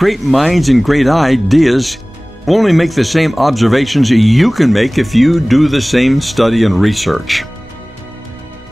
great minds and great ideas only make the same observations you can make if you do the same study and research.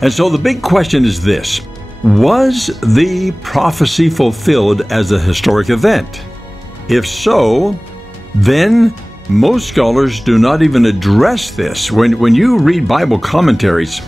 And so the big question is this Was the prophecy fulfilled as a historic event? If so, then most scholars do not even address this. When, when you read Bible commentaries,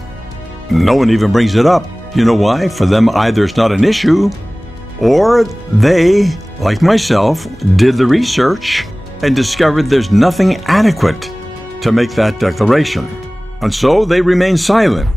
no one even brings it up. You know why? For them, either it's not an issue, or they, like myself, did the research and discovered there's nothing adequate to make that declaration. And so they remain silent.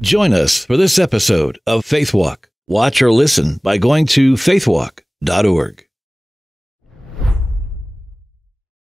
Join us for this episode of Faith Walk. Watch or listen by going to faithwalk.org.